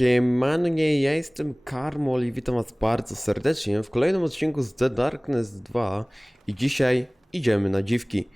Siemano, nie, ja jestem Karmol i witam was bardzo serdecznie w kolejnym odcinku z The Darkness 2 i dzisiaj idziemy na dziwki.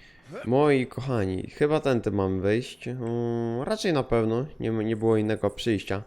Moi kochani, chyba tędy mamy wejść, mm, raczej na pewno, nie, nie było innego przyjścia.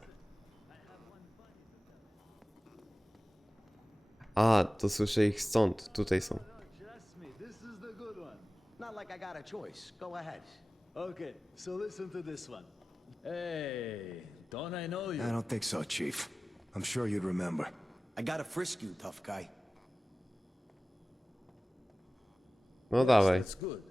A, to słyszę ich stąd, tutaj są. Trust me, this is the good one. Not like I got a choice. Go ahead. Okay, so listen to this one. Hey, don't I know you? I don't think so, Chief. I'm sure you'd remember. I gotta frisk you, tough guy. No dawaj. That's good.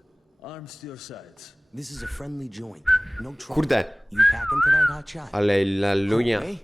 Arms to your sides. This is a friendly joint. No trouble. Kurde, You packing tonight, hot shot? aleluja. Okay?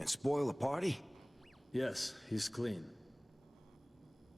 And spoil the party? Yes, he's clean.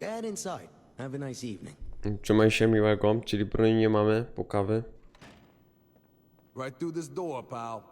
Get inside. Have a nice evening. Trzymaj się miłego, czyli broni nie mamy, pokawy. Right through this door, pal.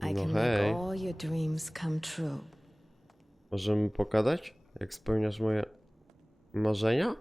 I No can hej. make all your dreams come true. Możemy pogadać? Jak spełniasz moje marzenia?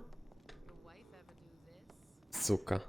Suka.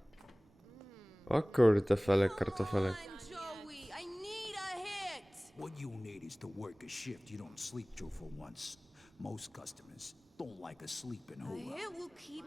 O kurde, felek, kartofelek. Joey, I need a hit. What you need is to work a shift you don't sleep through for once. Most customers don't like a sleeping A hula. hit will keep.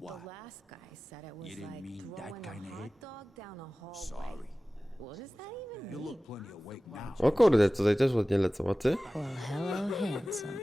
What? The last guy said it was You didn't like mean that a hot hit? Sorry. What does that even You mean? look plenty awake now. O kurde, tutaj też ładnie lecą, a ty? Well, hello, handsome.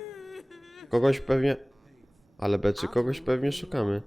Kogoś pewnie... Ale beczy, kogoś pewnie szukamy.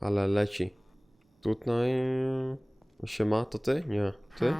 Ale leci. Tutaj... Siema, to ty? Nie. Ty?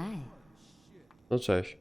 No cześć.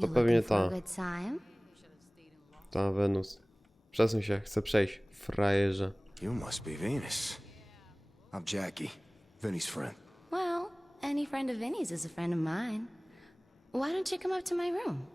To You pewnie ta. Ta Wenus. Przesuń się, chcę przejść. Frajerze. You must be Venus. I'm Jackie, Vinny's friend. Well, any friend of Vinny's is a friend of mine. Why don't you come up to my room?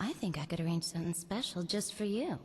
I think I could arrange something special just for you.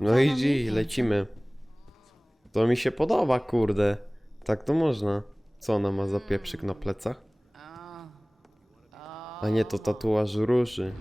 No i G, lecimy. To mi się podoba, kurde. Tak to można. Co ona ma za pieprzyk na plecach? A nie, to tatuaż róży.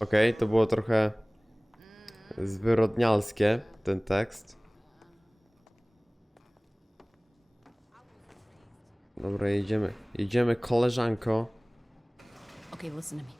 Okej, to było trochę zwyrodnialskie, ten tekst. Dobra, jedziemy. Jedziemy, koleżanko. Okay, listen to me.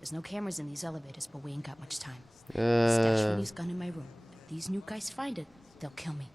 There's no cameras in these elevators, but we ain't got much time. Stash Eee, gun in my room. If these new guys find it, they'll kill me.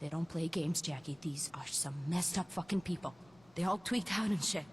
They don't play games, Jackie. These are some messed up fucking people. They're all tweaked out and shit.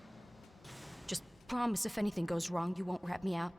Just promise if anything goes wrong, you won't rat me out.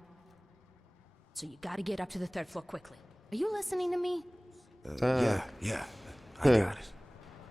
So you gotta get up to the third floor quickly. Are you listening to me? tak. Yeah, yeah. I got it.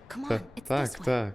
Come on, Tak, it's tak, this way. tak.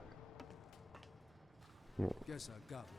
No.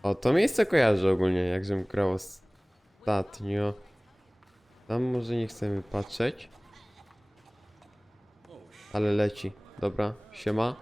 O, to miejsce kojarzę ogólnie, jak żem grał ostatnio. Tam może nie chcemy patrzeć. Ale leci. Dobra, siema.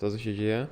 Co tu się dzieje?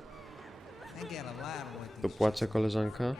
Tu płacze koleżanka.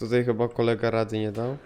Tutaj chyba kolega rady nie dał.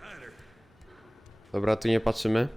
Dobra, tu nie patrzymy.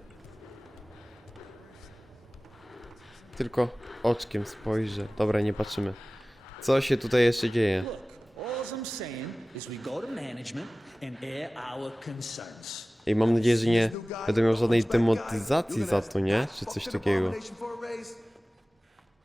Tylko oczkiem spojrzę. Dobra, nie patrzymy. Co się tutaj jeszcze dzieje? I mam nadzieję, że nie będę miał żadnej demotyzacji za to, nie? Czy coś takiego.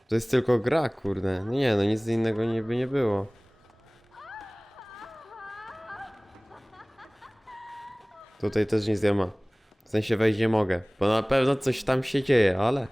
To jest tylko gra, kurde. Nie, no nic innego nie by nie było. Tutaj też nic nie ma. W sensie wejść nie mogę, bo na pewno coś tam się dzieje, ale...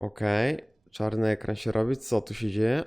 Okej, czarny ekran się robi, co tu się dzieje?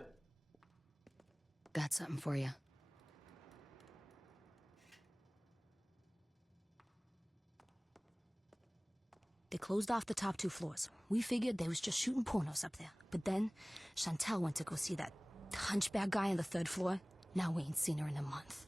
Got something for you. They closed off the top two floors. We figured they was just shooting pornos up there. But then Chantel went to go see that hunchback guy on the third floor. Now we ain't seen her in a month.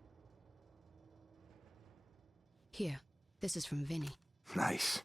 Here, this is from Vinny. Nice.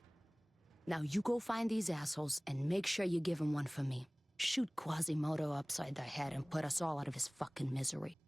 Now you go find these assholes and make sure you give 'em one for me. Shoot Quasimodo upside the head and put us all out of his fucking misery.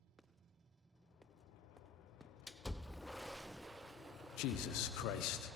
Jesus Christ.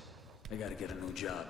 I gotta get a new job.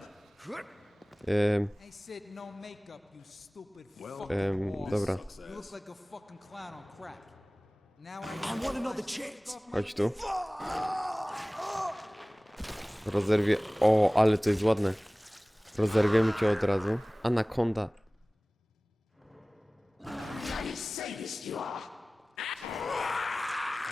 Eh, ym, I said no makeup, you stupid ym, eh, dobra, chodź tu. Rozerwie... O, ale to jest ładne. Rozerwiemy cię od razu. Anakonda.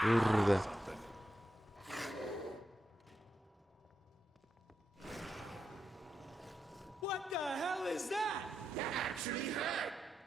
Kurde. What the hell is that?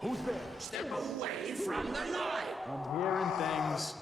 I'm hearing things.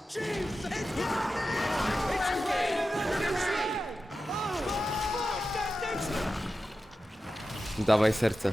Dawaj serce.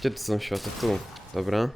Gdzie tu są światła? Tu. Dobra.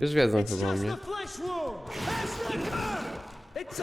Już wiedzą chyba o mnie. the. It's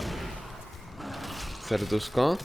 Serduszko.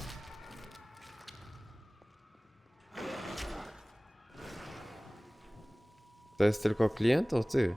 To jest tylko klient? O ty.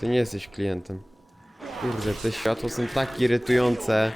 Ty nie jesteś klientem. Kurde, te światła są tak irytujące.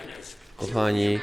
Kochani.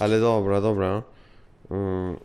Ale dobra, dobra. Mm.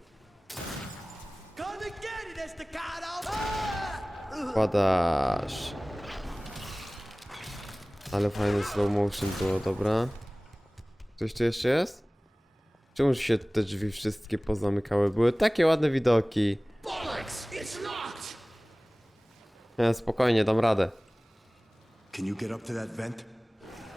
Padasz. Ale fajny slow motion było, dobra. Coś tu jeszcze jest? Czemu się te drzwi wszystkie pozamykały? Były takie ładne widoki. Nie, spokojnie, dam radę. Can you get up to that vent?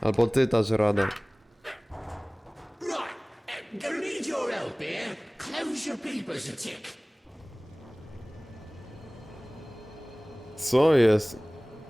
Albo ty dasz radę. Gonna need your help here. Close your peepers a tick. Co jest?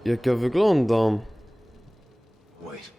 Jak ja wyglądam? Wait.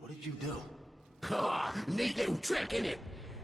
What did you do? Oh, neat little trick, innit?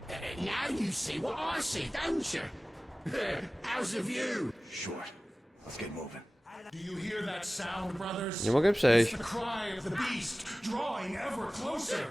Uh, now you see what I see, don't you? How's the view? Sure. Let's get moving. Do you hear that sound, brothers? Nie mogę przejść. It's the cry of the beast, drawing ever closer.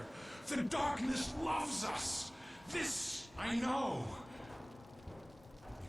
The darkness loves us. This I know.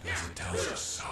Because it tells us so.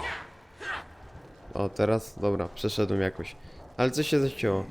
O, teraz? Dobra, przeszedłem jakoś. Ale coś się zacięło.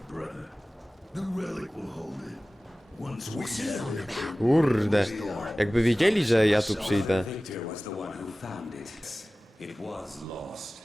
Kurde. Jakby wiedzieli, że ja tu przyjdę. Victor was the one who found it. It was lost.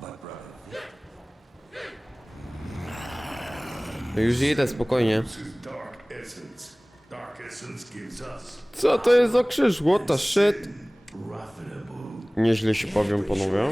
But brother, No już idę, spokojnie. Co to jest za krzyż? What the shit? Nieźle się powiem, panowie.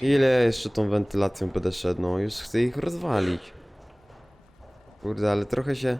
Ile jeszcze tą wentylacją będę szedł? No, już chcę ich rozwalić. Kurde, ale trochę się...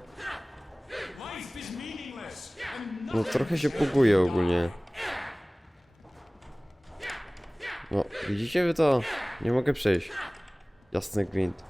No, trochę się puguje ogólnie. No, widzicie wy to? Nie mogę przejść. Jasny gwint.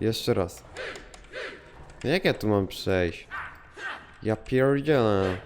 Jeszcze raz. No Jak ja tu mam przejść? Ja pierdzielę.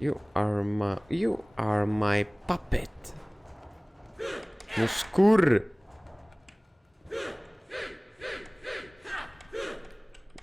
You are my... You are my puppet. No skór!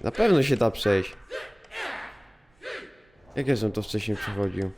Na pewno się da przejść. Jak ja to wcześniej przechodził?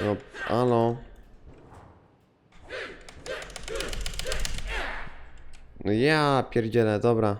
No, alo. No ja pierdzielę, dobra.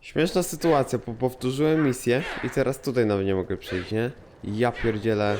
Śmieszna sytuacja, bo powtórzyłem misję i teraz tutaj nawet nie mogę przyjść, nie? Ja pierdzielę.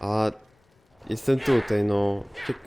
A jestem tutaj, no.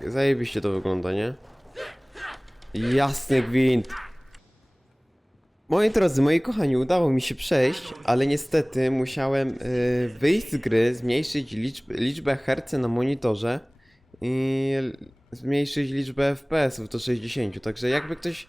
Zajebiście to wygląda, nie? Jasny gwint. Moi drodzy, moi kochani, udało mi się przejść, ale niestety musiałem y, wyjść z gry, zmniejszyć liczb, liczbę hercy na monitorze i zmniejszyć liczbę FPS-ów do 60. Także jakby ktoś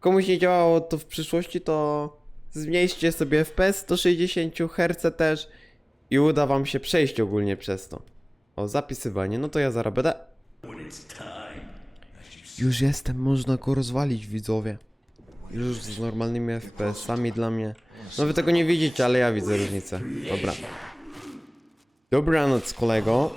komuś nie działało to w przyszłości, to zmniejszcie sobie FPS do 60 Hz też i uda wam się przejść ogólnie przez to. O, zapisywanie, no to ja zaraz będę. Już jestem, można go rozwalić, widzowie. Już z normalnymi FPS-ami dla mnie. No wy tego nie widzicie, ale ja widzę różnicę. Dobra. Dobranoc, kolego.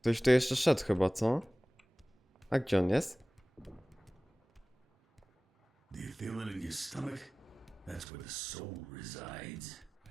Ktoś tu jeszcze szedł chyba, co? A gdzie on jest?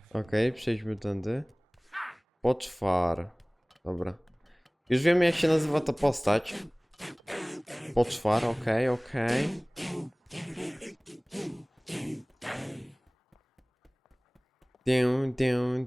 Okej, przejdźmy tędy. Poczwar. Dobra. Już wiemy jak się nazywa ta postać. Poczwar, okej, okej. Dum, dum,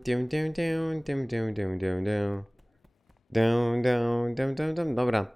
dum. Dobra.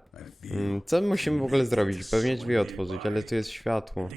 Mm, Co musimy w ogóle zrobić? Pewnie drzwi otworzyć, ale tu jest światło.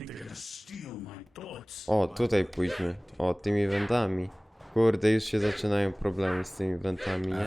O, tutaj pójdźmy. O, tymi wentami. Kurde, już się zaczynają problemy z tymi wentami, nie?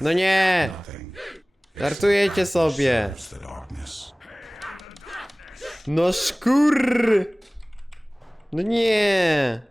No nie! Żartujecie sobie! No szkur! No nie!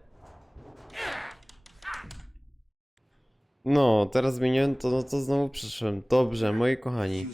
No, teraz zmieniłem to, no to znowu przyszłem. Dobrze, moi kochani.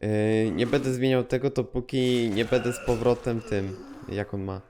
Yy, nie będę zmieniał tego, dopóki nie będę z powrotem tym. Jak on ma?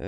Yy...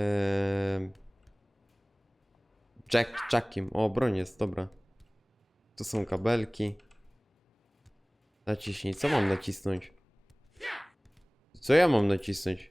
Jack, Jackiem. O, broń jest, dobra. Tu są kabelki. Naciśnij. Co mam nacisnąć? Co ja mam nacisnąć?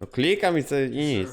No klikam i co i nic.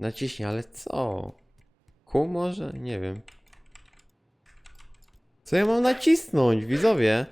Naciśnij, ale co? Kół może? Nie wiem. Co ja mam nacisnąć, widzowie?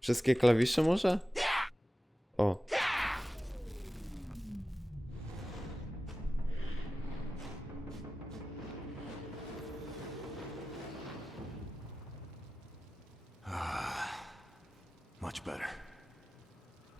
Wszystkie klawisze może? O.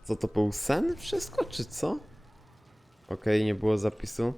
Co to był sen? Wszystko, czy co? Okej, nie było zapisu.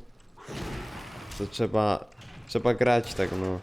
To trzeba... Trzeba grać tak, no.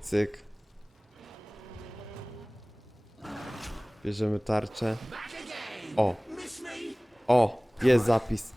Cyk. Bierzemy tarczę. O! O! Jest zapis.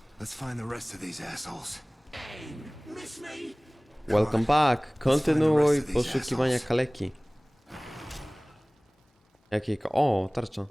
Welcome back! Kontynuuj poszukiwania kaleki. Jakiej ka- O, tarcza.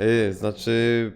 Yy, znaczy...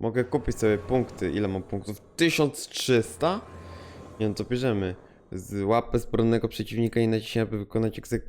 Mogę kupić sobie punkty. Ile mam punktów? 1300? Nie no, to bierzemy. Z łapę zbronnego przeciwnika i naciśnij, aby wykonać egzek...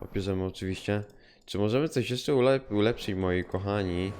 O, bierzemy oczywiście. Czy możemy coś jeszcze ulep ulepszyć, moi kochani?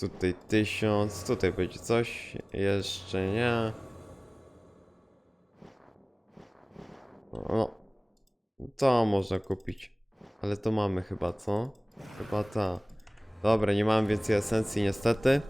Tutaj 1000, tutaj będzie coś. Jeszcze nie. No, to można kupić. Ale to mamy chyba, co? Chyba ta. Dobra, nie mam więcej esencji niestety.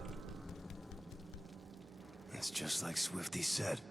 It's just like Swifty said.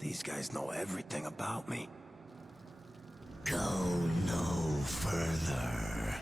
These guys know everything about me. Go no further.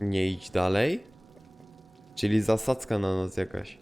Nie idź dalej? Czyli zasadzka na nas jakaś.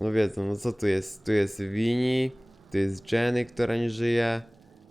No wiedzą, no co tu jest? Tu jest Winnie, tu jest Jenny, która nie żyje,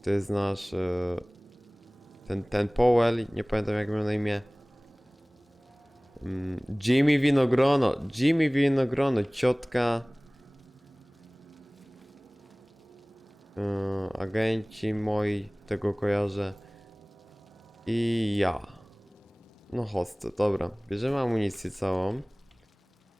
tu jest nasz... E, ten, ten Powell, nie pamiętam jak miał na imię. Mm, Jimmy Winogrono, Jimmy Winogrono, ciotka. E, agenci moi, tego kojarzę. I ja. No host, dobra. Bierzemy amunicję całą.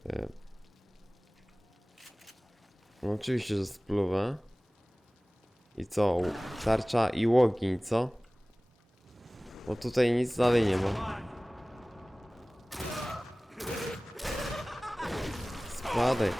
E. No oczywiście, że spluwę. I co? Tarcza i łogień, co? Bo tutaj nic dalej nie ma. Spadaj.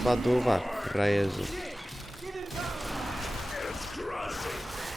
Spadła, frajerzy.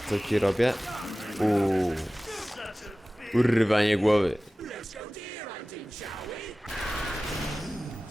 Co ci robię? Uuu. Urwanie głowy.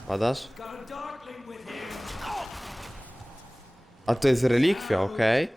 Padasz? A to jest relikwia, okej.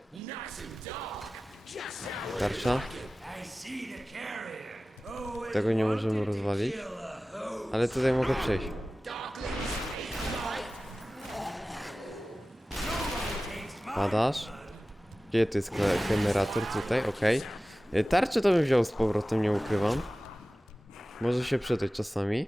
Tarcza. Tego nie możemy rozwalić. Ale tutaj mogę przejść. Padasz? Gdzie to jest ge- generator? Tutaj, okej. Y, Tarczę to bym wziął z powrotem, nie ukrywam. Może się przydać czasami.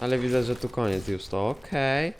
Ale widzę, że tu koniec już to, okej.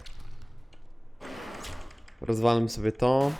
Rozwalmy sobie to.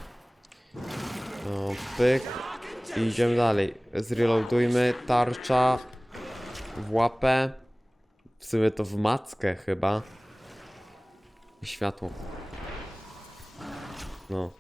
No, pyk. I idziemy dalej. Zreloadujmy. Tarcza. W łapę. W sumie to w mackę chyba. I światło. No.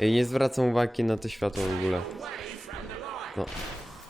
I nie zwracam uwagi na to światło w ogóle. No.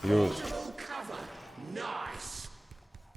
Już.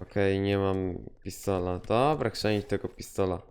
Okej, nie mam pistola. Dobra, chrzanić tego pistola.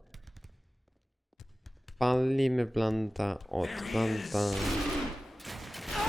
Palimy planta od planta.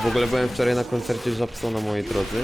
W ogóle byłem wczoraj na koncercie Żabsona, moi drodzy.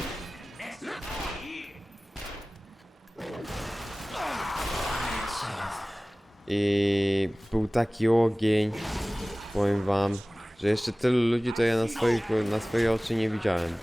I był taki ogień, powiem wam, że jeszcze tylu ludzi to ja na, swoich, na swoje oczy nie widziałem.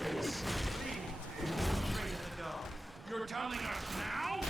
You're telling us now?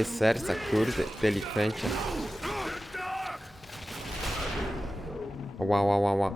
Dawaj serca, kurde, delikwencie. Ła, ła, ła, ła.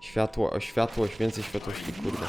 Światło, o światłość, więcej światłości, kurde.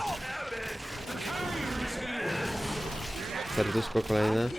Serduszko kolejne.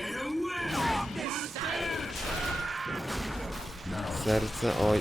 Serce, oj.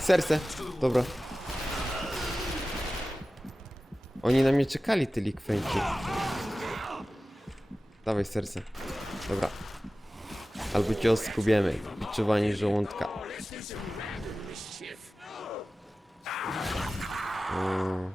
Serce, dobra. Oni na mnie czekali, ty likwenci. Dawaj serce. Dobra. Albo cię oskubiemy. Wyczuwanie żołądka. Mm.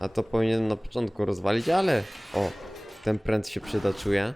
A to powinienem na początku rozwalić, ale... O, ten pręt się przyda, czuję.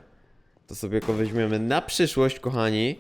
To sobie go weźmiemy na przyszłość, kochani.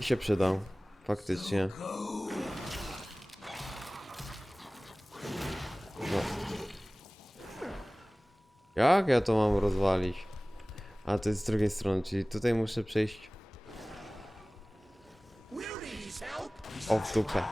I się przydał. Faktycznie. Jak ja to mam rozwalić? A to jest z drugiej strony, czyli tutaj muszę przejść o w dupę.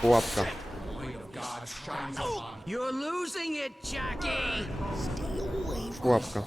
Pułapka. Pułapka.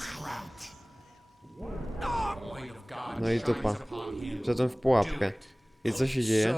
No i dupa. Wszedłem w pułapkę. I co się dzieje?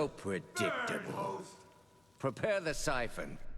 Prepare the siphon.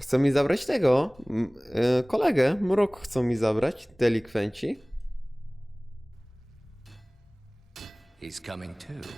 Chcą mi zabrać tego. e, kolegę. Mrok chcą mi zabrać. Delikwenci. He's coming too.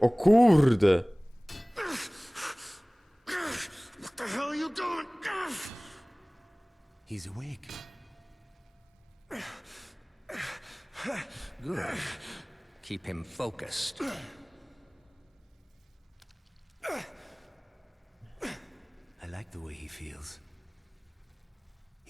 O kurde! What the hell are you doing? He's awake. Good. Keep him focused.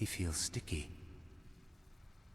He feels sticky.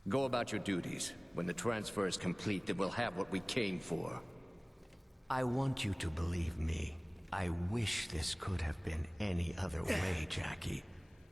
Go about your duties. When the transfer is complete, then we'll have what we came for. I want you to believe me. I wish this could have been any other way, Jackie.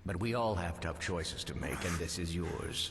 But we all have tough choices to make, and this is yours.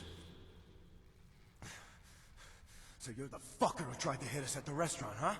So you're the fucker who tried to hit us at the restaurant, huh?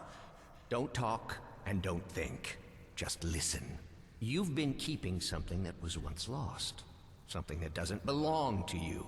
Don't talk and don't think. Just listen. You've been keeping something that was once lost. Something that doesn't belong to you.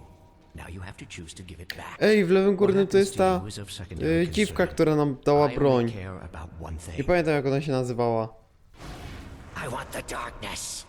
Now you have to choose to give it back. Ej, w lewym górnym to jest ta happens to you is of secondary y, dziwka, która nam dała I broń. only care about one thing. Nie pamiętam jak ona się nazywała. I want the darkness.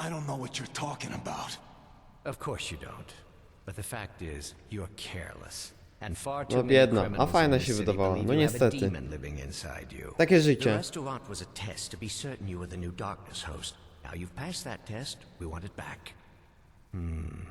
I don't know what you're talking about. Of course you don't. But the fact is, you're careless. And far too No many biedna, a criminals fajna in this się city wydawała. believe No you a niestety. demon living inside you. The restaurant was a test to be certain you were the new darkness host. Now you've passed that test, we want it back. Hmm.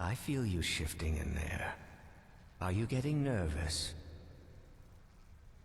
I feel you shifting in there. Are you getting nervous?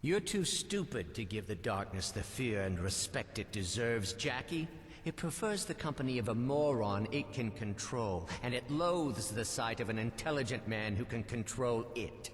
You're too stupid to give the darkness the fear and respect it deserves, Jackie. It prefers the company of a moron it can control, and it loathes the sight of an intelligent man who can control it.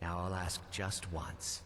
Now I'll ask just once.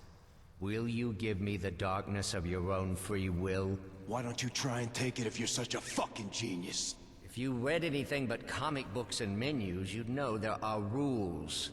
Will you give me the darkness of your own free will? Why don't you try and take it if you're such a fucking genius? If you read anything but comic books and menus, you'd know there are rules.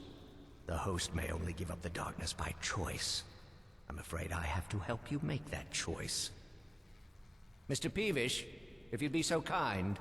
The host may only give up the darkness by choice. I'm afraid I have to help you make that choice. Mr. Peevish, if you'd be so kind.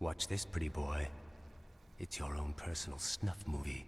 Watch this, pretty boy. It's your own personal snuff movie.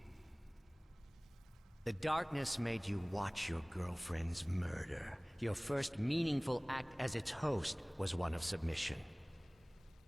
The darkness made you watch your girlfriend's murder. Your first meaningful act as its host was one of submission.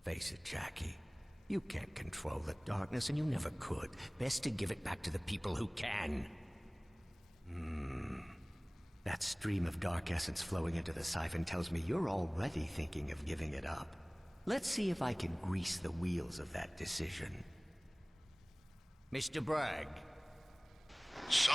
Face it, Jackie. You can't control the darkness, and you never could. Best to give it back to the people who can. Hmm. That stream of dark essence flowing into the siphon tells me you're already thinking of giving it up. Let's see if I can grease the wheels of that decision. Mr. Bragg. So,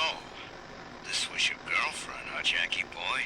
this was your girlfriend, huh, Jackie boy?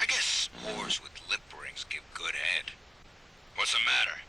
I guess whores with lip rings give good head. What's the matter?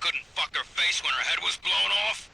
Couldn't fuck her face when her head was blown off?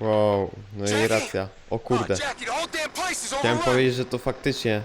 Wow, no i racja. O kurde. Jackie, the whole damn place is Chciałem powiedzieć, że to faktycznie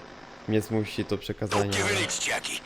mnie zmusi to przekazanie. Give ale- an Jackie.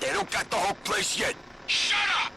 They don't got the whole place yet. Shut up!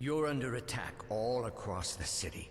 You're under attack all across the city.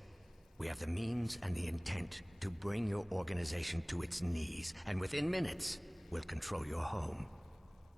We have the means and the intent to bring your organization to its knees, and within minutes, we'll control your home.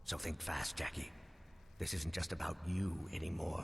So think fast, Jackie. This isn't just about you anymore.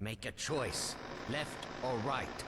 Make a choice, left or right.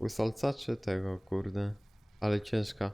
Łysolca czy tego, kurde? Ale ciężka.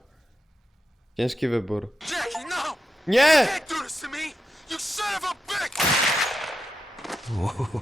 Ciężki wybór. Jackie, no! Nie! Can't do this to me! You son of a bitch! Whoa,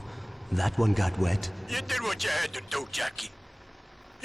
that one got wet. You did what you had to do, Jackie.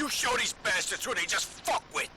You show these bastards who they just fuck with.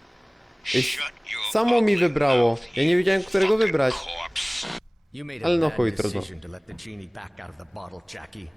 Ej, Samo mi wybrało. Ja nie wiedziałem, którego wybrać. You made Ale a no bad chuj, trudno. decision to let the genie back out of the bottle, Jackie.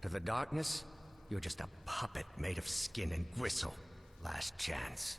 To the darkness, you're just a puppet made of skin and gristle. Last chance.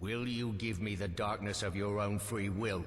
Will you give me the darkness of your own free will?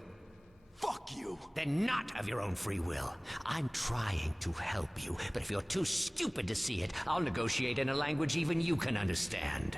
Fuck you! Then not of your own free will. I'm trying to help you, but if you're too stupid to see it, I'll negotiate in a language even you can understand.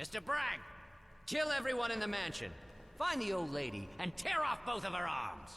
Mr. Bragg, kill everyone in the mansion. Find the old lady and tear off both of her arms.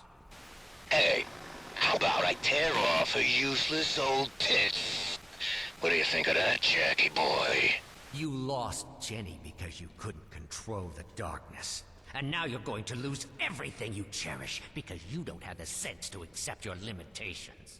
Hey, how about I tear off her useless old tits? What do you think of that, Jackie boy? You lost Jenny because you couldn't control the darkness. And now you're going to lose everything you cherish because you don't have the sense to accept your limitations.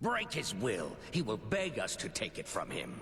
Break his will. He will beg us to take it from him.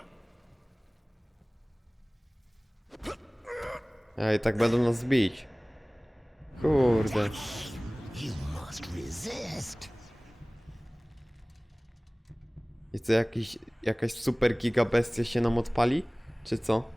A i tak będą nas bić. Kurde. I co, jakiś, jakaś super giga bestia się nam odpali? Czy co?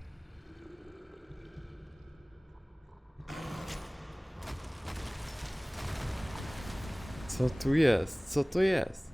Co tu jest? Co to jest?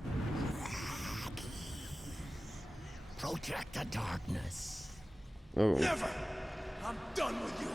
Protect the darkness. O, Never! I'm done with you!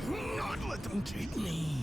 Do not let them take me.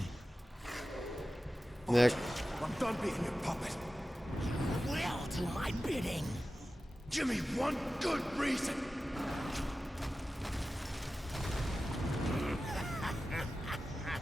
jak... I'm done being your puppet. You will do my bidding. Give me one good reason.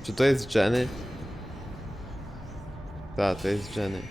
Czy to jest Jenny? Tak, to jest Jenny.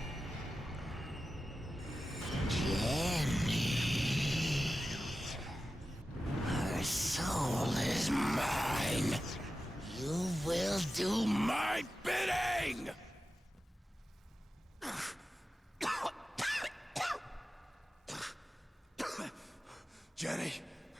Jenny,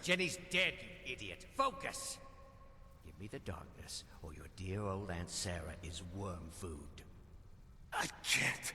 Jenny's dead, you idiot. Focus! Give me the darkness, or your dear old Aunt Sarah is worm food. I can't.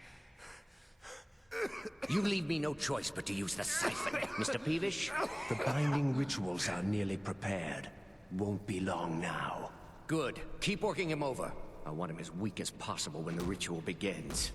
You leave me no choice but to use the siphon, Mr. Peevish. The binding rituals are nearly prepared. Won't be long now. Good. Keep working him over. I want him as weak as possible when the ritual begins.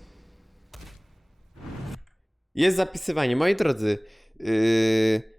Jest zapisywanie. Moi drodzy, yy...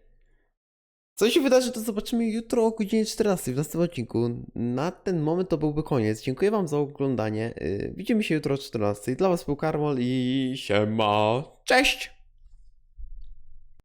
co się wydarzy, to zobaczymy jutro o godzinie 14 w następnym odcinku. Na ten moment to byłby koniec. Dziękuję Wam za oglądanie. Yy... Widzimy się jutro o 14. Dla Was był Karmol i siema. Cześć!